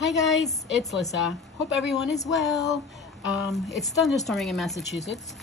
Hi guys, it's Lissa. Hope everyone is well. Um, it's thunderstorming in Massachusetts.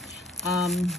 Um,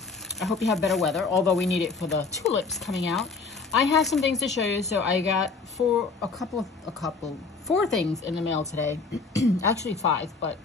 I hope you have better weather, although we need it for the tulips coming out. I have some things to show you. So I got four, a couple of, a couple, four things in the mail today. Actually five, but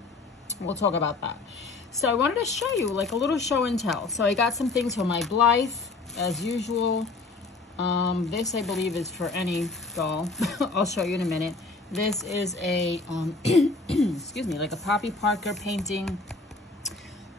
we'll talk about that. So I wanted to show you like a little show and tell. So I got some things for my Blythe, as usual. Um, this I believe is for any doll. I'll show you in a minute. This is a, um, excuse me, like a Poppy Parker painting.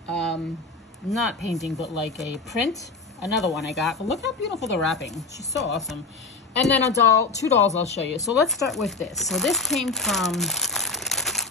Um, not painting, but like a print. Another one I got. But look how beautiful the wrapping. She's so awesome. And then a doll, two dolls I'll show you. So let's start with this. So this came from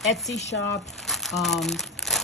Etsy shop. Um,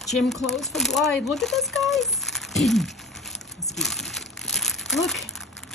gym clothes for Blythe. Look at this, guys. Excuse me. Look.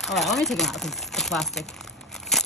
All right, let me take them out because the plastic,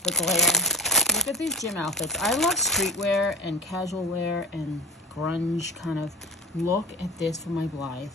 the glare. Look at these gym outfits. I love streetwear and casual wear and grunge kind of. Look at this for my Blythe.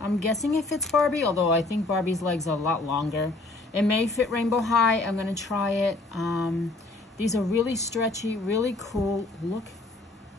I'm guessing it fits Barbie, although I think Barbie's legs are a lot longer. It may fit Rainbow High. I'm going to try it. Um, these are really stretchy, really cool. Look,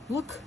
look.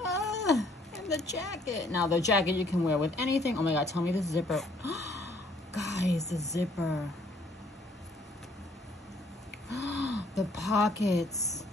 Ah, and the jacket. Now, the jacket you can wear with anything. Oh my God, tell me the zipper. Guys, the zipper. the pockets.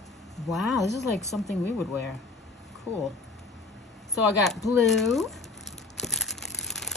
Wow, this is like something we would wear. Cool. So I got blue.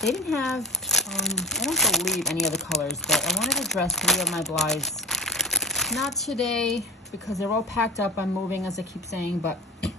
They didn't have, um, I don't believe any other colors, but I wanted to dress three of my Blythes. Not today, because they're all packed up. I'm moving, as I keep saying, but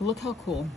look how cool.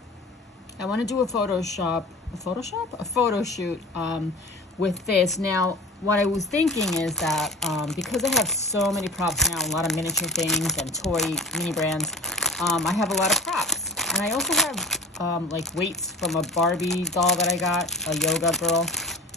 I want to do a Photoshop, a Photoshop? A photo shoot um, with this. Now, what I was thinking is that um, because I have so many props now, a lot of miniature things and toy mini brands, um, I have a lot of props. And I also have um, like weights from a Barbie doll that I got, a yoga girl.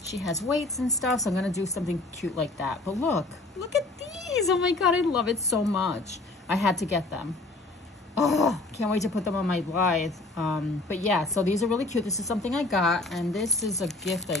She has weights and stuff, so I'm gonna do something cute like that. But look, look at these. Oh my God, I love it so much. I had to get them. Oh, can't wait to put them on my Blythe. Um, but yeah, so these are really cute. This is something I got, and this is a gift I,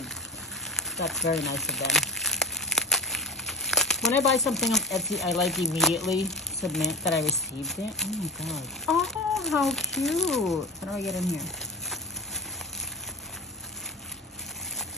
that's very nice of them. When I buy something on Etsy, I like immediately submit that I received it. Oh my God. Oh, how cute. How do I get in here?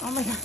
Oh my God.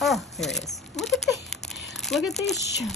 Oh, here it is. Look at these. Look at these shoes.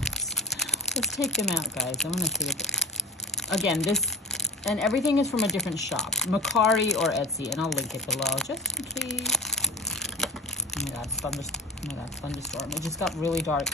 Let's take them out, guys. I want to see what they... Again, this... And everything is from a different shop. Mercari or Etsy. And I'll link it below, just in case. Oh my God, it's thunderstorm. Oh my God, thunderstorm. It just got really dark.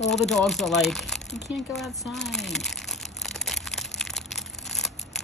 All the dogs are like, you can't go outside.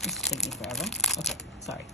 This is taking forever. Okay, sorry.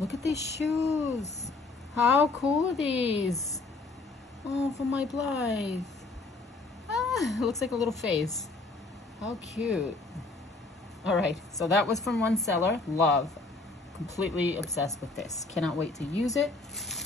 Look at these shoes. How cool are these? Oh, for my Blythe. Ah, looks like a little face. How cute. All right, so that was from one seller. Love. Completely obsessed with this. Cannot wait to use it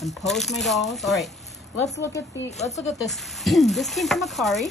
and pose my dolls. All right, let's look at the, let's look at this. this came from Mercari.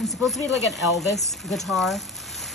It's supposed to be like an Elvis guitar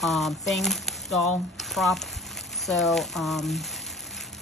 um, thing, doll, prop. So, um,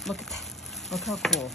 look at that. Look how cool.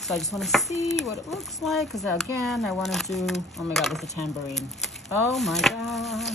So I just want to see what it looks like. Because again, I want to do, oh my God, with the tambourine. Oh my God.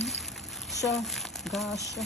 Gosh.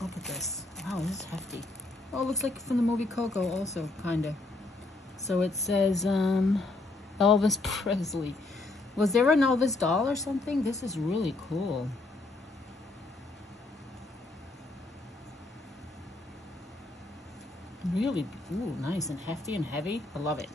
Look at this. Wow, this is hefty. Oh, it looks like from the movie Coco also, kind of. So it says um, Elvis Presley. Was there an Elvis doll or something? This is really cool. Really, ooh, nice and hefty and heavy. I love it.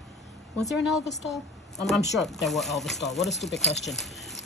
Was there an Elvis doll? Um, I'm sure there were Elvis doll. What a stupid question.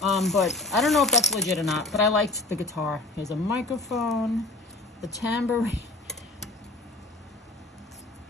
Um, but I don't know if that's legit or not, but I liked the guitar. Here's a microphone, the tambourine.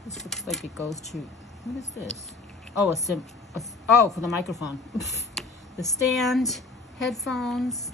This looks like it goes to, what is this? Oh, a sim, a, oh, for the microphone. the stand, headphones.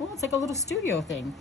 Oh, it's like a little studio thing.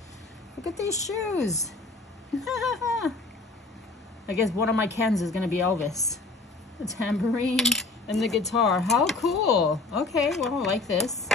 Look at these shoes. I guess one of my Kens is going to be Elvis. The tambourine and the guitar. How cool. Okay, well, I like this.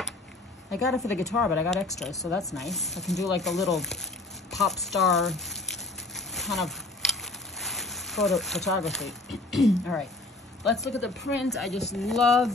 I got it for the guitar, but I got extras, so that's nice. I can do like a little pop star kind of photo photography. All right, let's look at the print. I just love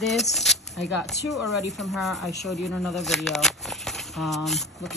this I got two already from her. I showed you in another video. Um, look,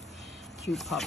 cute pup.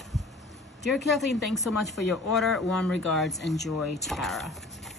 Dear Kathleen, thanks so much for your order. Warm regards. Enjoy, Tara.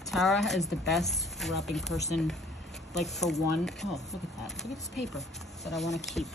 Tara is the best wrapping person, like for one. Oh, look at that. Look at this paper that I want to keep.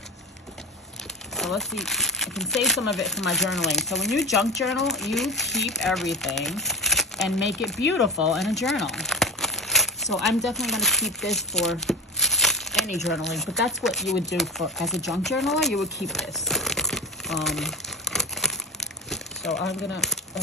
Let's see. I can save some of it for my journaling. So when you junk journal, you keep everything and make it beautiful in a journal. So I'm definitely going to keep this for any journaling, but that's what you would do for as a junk journaler. You would keep this. Um, so I'm gonna uh,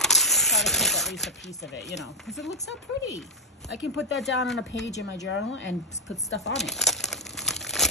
try to keep at least a piece of it, you know, because it looks so pretty. I can put that down on a page in my journal and put stuff on it.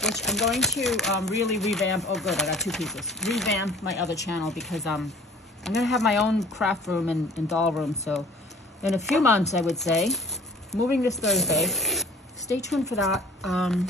Which I'm going to um, really revamp. Oh, good, I got two pieces. Revamp my other channel because um, I'm gonna have my own craft room and, and doll room. So in a few months, I would say, moving this Thursday stay tuned for that. Um,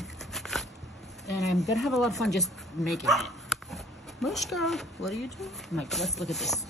and I'm gonna have a lot of fun just making it. Mush girl, what are you doing? Mike, let's look at this.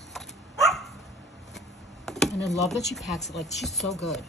And I love that she packs it like she's so good.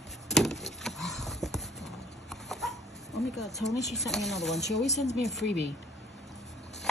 Oh, my god, Tony, she sent me another one. She always sends me a freebie.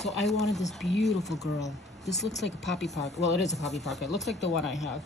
So I wanted this beautiful girl. This looks like a poppy park. Well, it is a poppy park. It looks like the one I have.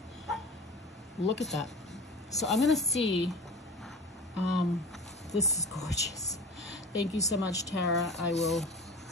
Look at that. So I'm gonna see um, this is gorgeous. Thank you so much, Tara. I will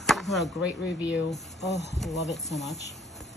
give her a great review. Oh, I love it so much.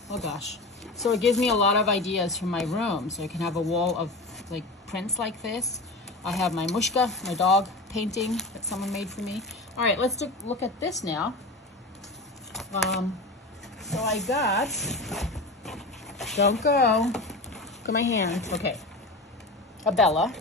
Oh gosh. So it gives me a lot of ideas for my room. So I can have a wall of like prints like this. I have my Mushka, my dog painting that someone made for me. All right, let's look at this now. Um, so I got, don't go, look at my hand. Okay, a Bella,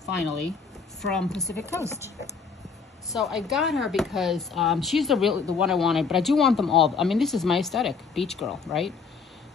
finally from Pacific Coast. So I got her because um, she's the real the one I wanted, but I do want them all. I mean, this is my aesthetic, beach girl, right?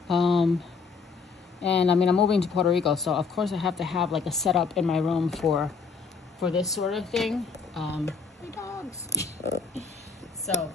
Um, and I mean, I'm moving to Puerto Rico, so of course I have to have like a setup in my room for for this sort of thing. Um, my dogs. so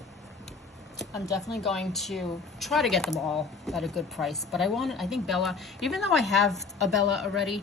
I'm definitely going to try to get them all at a good price. But I want, I think Bella, even though I have a Bella already,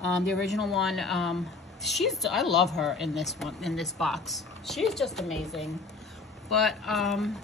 um, the original one, um, she's I love her in this one in this box. She's just amazing. But um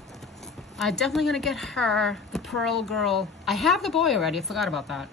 I'm definitely gonna get her, the Pearl Girl. I have the boy already, I forgot about that.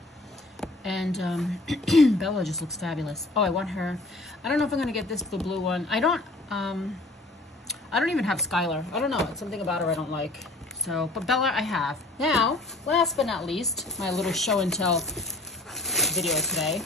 And um, Bella just looks fabulous. Oh, I want her. I don't know if I'm gonna get this, the blue one. I don't, um, I don't even have Skylar. I don't know, it's something about her I don't like. So, but Bella I have. Now, last but not least, my little show and tell video today.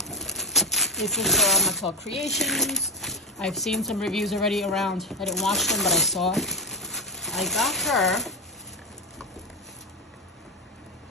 This is from Mattel Creations. I've seen some reviews already around. I didn't watch them, but I saw. I got her.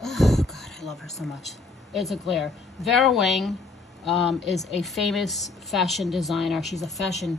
Oh, God, I love her so much. It's a glare. Vera Wang um, is a famous fashion designer. She's a fashion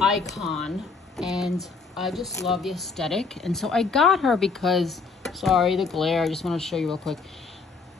icon. And I just love the aesthetic. And so I got her because, sorry, the glare. I just want to show you real quick.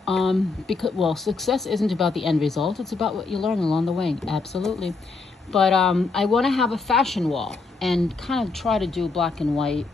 Um, because well, success isn't about the end result; it's about what you learn along the way. Absolutely. But um, I want to have a fashion wall and kind of try to do black and white.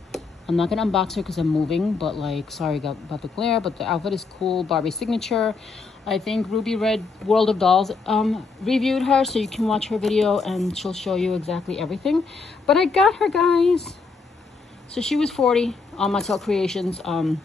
I'm not gonna unbox her because I'm moving, but like, sorry about the glare, but the outfit is cool. Barbie signature. I think Ruby Red World of Dolls um, reviewed her, so you can watch her video and she'll show you exactly everything. But I got her, guys. So she was 40 on Mattel Creations. Um,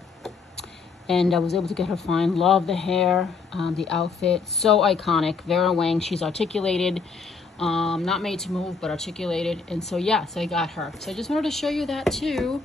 and I was able to get her fine. Love the hair, um, the outfit, so iconic. Vera Wang, she's articulated, um, not made to move, but articulated. And so, yeah, so I got her. So I just wanted to show you that too.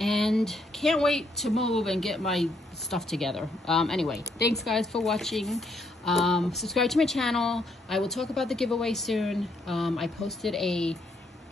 And can't wait to move and get my stuff together. Um, anyway, thanks guys for watching. Um, subscribe to my channel. I will talk about the giveaway soon. Um, I posted a,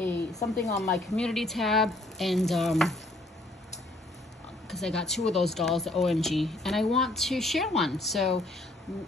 a something on my community tab and um, because I got two of those dolls, the OMG, and I want to share one. So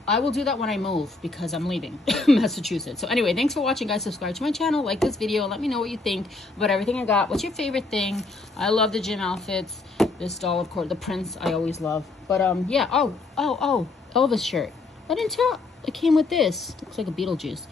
I will do that when I move because I'm leaving Massachusetts. So anyway, thanks for watching, guys. Subscribe to my channel, like this video, let me know what you think about everything I got. What's your favorite thing? I love the gym outfits. This doll, of course, the prints I always love. But um, yeah. Oh, oh, oh, Elvis shirt. I didn't tell. It came with this. Looks like a Beetlejuice.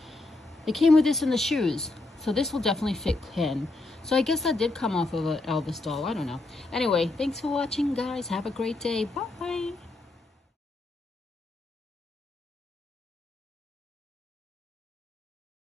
It came with this in the shoes. So this will definitely fit Ken. So I guess that did come off of an Elvis doll. I don't know. Anyway, thanks for watching, guys. Have a great day. Bye.